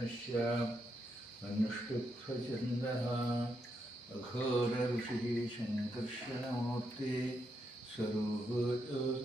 ब्रह्मणस्य अनुष्टुप्स्वचन्दः अघोरऋषिः शङ्कर्षणमूर्ति स्वरूपोदित्यः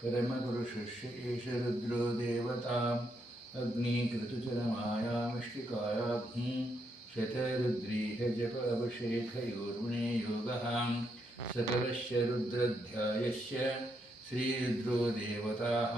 परमपुरुषस्य एष रुद्रो देवताम्, अग्नीकृतचरमायामिष्टिकायाग्नि शतरुद्रीह जप अवशेखयोर्वणे योगः सकलस्य रुद्रध्यायस्य श्रीरुद्रो देवताः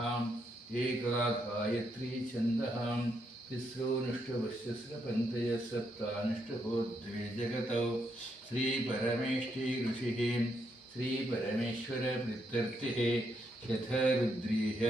एका गायत्री छन्दः तिस्रोऽनुष्टवस्य स्रपन्तयः सप्तानुष्टभो द्वे जगतौ श्रीपरमेष्ठी ऋषिः श्रीपरमेश्वरवृत्तर्तिः शतरुद्रीह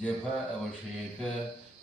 जभ अवशेख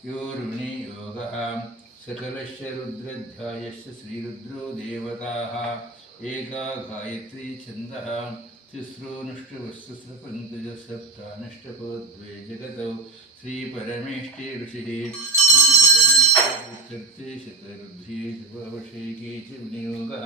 योर्वणि योगः, सकलस्य रुद्रध्यायस्य श्रीरुद्रो देवताः। एका गायत्री छन्दः तिस्रोऽनुष्टवस्सुस्रपन्तज सप्तानुष्टको द्वे जगतौ श्रीपरमेष्ठी ऋषिः श्रीपरमेष्ठी शतरुद्धी जपवशेके च विनियोगः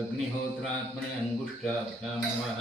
अग्निहोत्रात्मने अङ्गुष्ठाभ्यां नमः,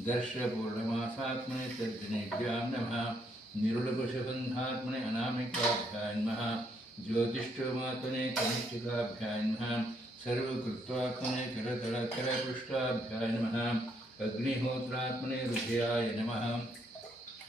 दर्शपूर्णमासात्मने तर्जनेभ्यां नमः निरुडकुशबन्धात्मने अनामिकाभ्यां नमः, ज्योतिष्ठमात्मने कनिष्ठिकाभ्यां नमः, सर्वकृत्वात्मने करतलकरपृष्ठाभ्यां नमः। अग्निहोत्रात्मने रुचिराय नमः।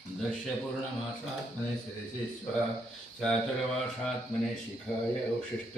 दशपूर्णमासात्मने शिरसि स्वः चातुर्मासात्मने शिखाय अवशिष्ट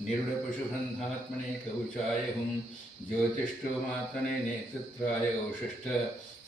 निरुडपशुबन्धात्मने कवचाय हुं, ज्योतिष्ठोमात्मने नेतृत्राय अवशिष्ट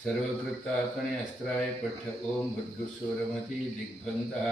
सर्वकृतात्मने अस्त्राय पठ ॐ भुद्गुस्वरमती दिग्बन्धः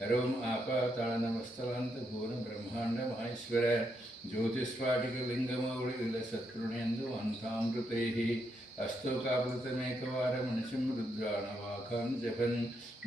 हरोम् आपातानमस्तलान्तभुवनब्रह्माण्डमाहेश्वर ज्योतिस्फाटिकलिङ्गमौलिलसत्कृणेन्दु अन्तामृतैः अस्तोकावृतमेकवारमनिशं रुद्राणवाकान् जपन्,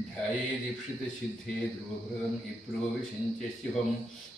ध्याये दीक्षितसिद्धे ध्रुवभृगम् विषिञ्च शिवं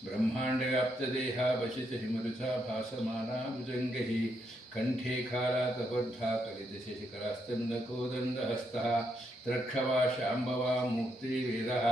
ब्रह्माण्डव्याप्तदेहा वशितहिमरुथा भासमाना भुजङ्गैः कण्ठे खालातबद्धा कलितशशिखरास्तन्दकोदण्डहस्तः त्रक्षवा शाम्भवा मूर्तिवेदः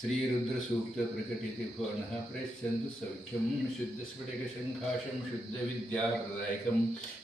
श्रीरुद्रसूक्तप्रकटिति भुवनः प्रेष्यन्तु सौख्यं शुद्धस्फटिकशङ्खाशं शुद्धविद्याप्रदायकं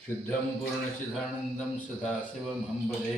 शुद्धं पूर्णसिद्धानन्दं सदाशिवमम्बदे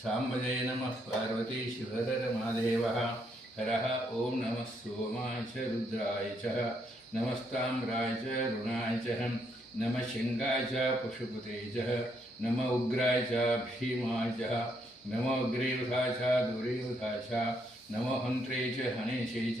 साम्बदे नमः पार्वती शिवररमादेवः हरः ॐ नमः सोमाय च रुद्राय च नमस्ताम्राय च रुणाय च नमः शिङ्गाय च पशुपते नम उग्राय च भीमाय च नमो अग्रेयुधाय च दूरेयुधाय च नमो हन्त्रे च हनेशे च।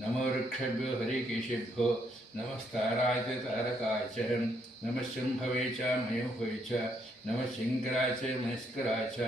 नमो वृक्षभ्यो हरिकेशेभ्यो। नमस्ताराय च तारकाय च। नमः शम्भवे च मयोभवे च। नमः शङ्कराय च महेश्वराय च।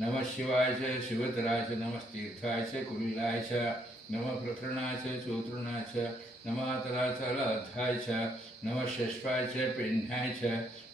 नमः शिवाय च शिवतराय च। नमस्तीर्थाय च कुलिलाय च। नमः प्रथृणाय च चोतृणाय च। नमातराय च लाधाय च। नमः षष्ठाय च पेह्नाय च।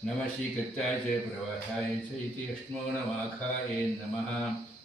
नमः श्रीकृत्याय च प्रवाहाय च इति अष्टमो नमाखाय नमः।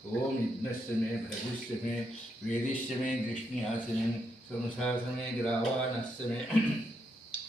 ॐ यज्ञ मे भ्रजिष्य मे वेदिष्य मे दृष्णिहास्य मे संसास्य मे ग्रावानस्य मे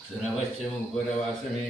सुनवश्य मे उपरवास मे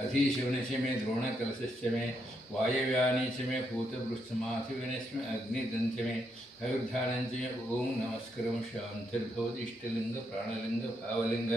अधीशिवनस्य मे द्रोणकलशस्य मे वायव्यानि च मे भूतपृष्ठमाथिविनश्च मे अग्निदञ्च मे अयोध्यानञ्च मे ॐ नमस्करं शान्तिर्भवति इष्टलिङ्ग प्राणलिङ्ग भावलिङ्ग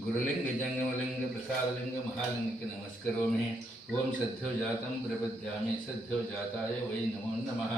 गुरुलिङ्ग, जङ्गमलिङ्ग, प्रसादलिङ्ग महालिङ्गಕ್ಕೆ नमस्करोमि। ॐ सद्यो जातं प्रपद्यामि सद्यो जाताय वै नमो नमः।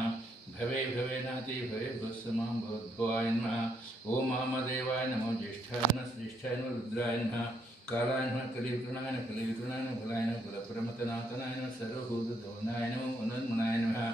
भवे भवेनाति भवे भवत्समां भवद्भवाय नमः। ॐ महामदेवाय नमो ज्येष्ठाय नमः श्रेष्ठाय नमः, रुद्राय नमः। ಕಾಲಾಯನ ಕಲಿಯುತನಾಯನ ಕಲಿಯುತನಾಯನ ಕುಲಾಯನ ಕುಲಪ್ರಮತನಾಥನಾಯನ ಸರ್ವಭೂತಧವನಾಯ ನಮ ಅನನ್ಮನಾಯ ನಮಃ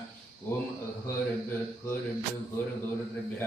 ಓಂ ಅಘೋರಭ್ಯ ಘೋರಭ್ಯ ಘೋರ ಘೋರದ್ರಭ್ಯ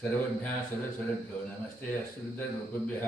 ಸರ್ವಭ್ಯ ಸರಸ್ವರಭ್ಯೋ ನಮಸ್ತೆ ಅಶ್ರುದ್ರೂಪಭ್ಯ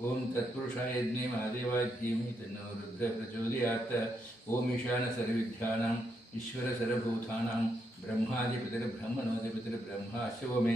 ಓಂ ತತ್ಪುರುಷಾಯ ಜ್ಞೇ ಮಹಾದೇವಾಯ ಧೀಮಿ ತನ್ನೋ ರುದ್ರ ಪ್ರಚೋದಯಾತ್ ಓಂ ಈಶಾನ ಸರ್ವಿಧ್ಯಾನಾಂ ಈಶ್ವರ ಸರ್ವಭೂತಾನಾಂ ब्रह्माधिपतिर ब्रह्मणोधिपतिर ब्रह्मा शिव मे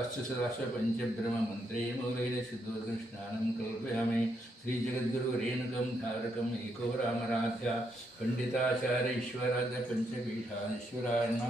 अस्तु सदाशिव पंचब्रह्म मंत्रे मौलैले सिद्धोदकं स्नानं कल्पयामि श्रीजगद्गुरुरेणुकं धारकम् एको रामराध्या पंडिताचार्य ईश्वराध्य पञ्चपीठाधीश्वरायण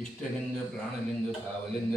इष्टलिंग प्राणलिंग भावलिंग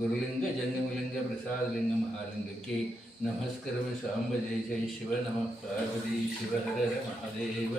गुरुलिंग जन्मलिंग प्रसादलिंग महालिंग के नमस्कार सांब जय जय शिव नम पार्वती शिव हर महादेव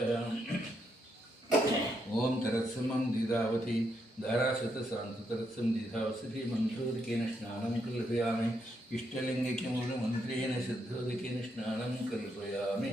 ओम तरत्सम दीदावती धाराशतसान्तुतरत्सं दीधावसतिमन्त्रोदकेन स्नानं कल्पयामि। इष्टलिङ्गकमूलमन्त्रेण सिद्धोदकेन स्नानं कल्पयामि।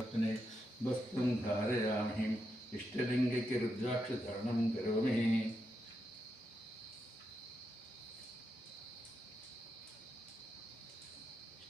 अपने वस्त्रं धारयामि। इष्टलिङ्गके रुद्राक्षधारणं करोमि।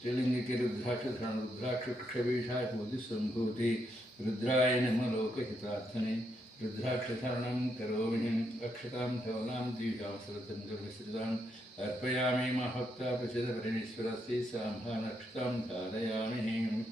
स्त्रीलिङ्गिके रुद्राक्षधरण रुद्राक्षक्षवीषाय भूतिसम्भूति रुद्राय नमः लोकहितार्थने रुद्राक्षधारणं करोमि। अक्षतां धवलां द्विजां सरतञ्जलिश्रिताम् अर्पयामि महत्ता प्रसिद्धपरमेश्वरस्य साम्भानक्षतां धारयामि।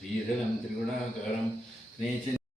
त्रिधरं त्रिगुणाकारं। स्नेच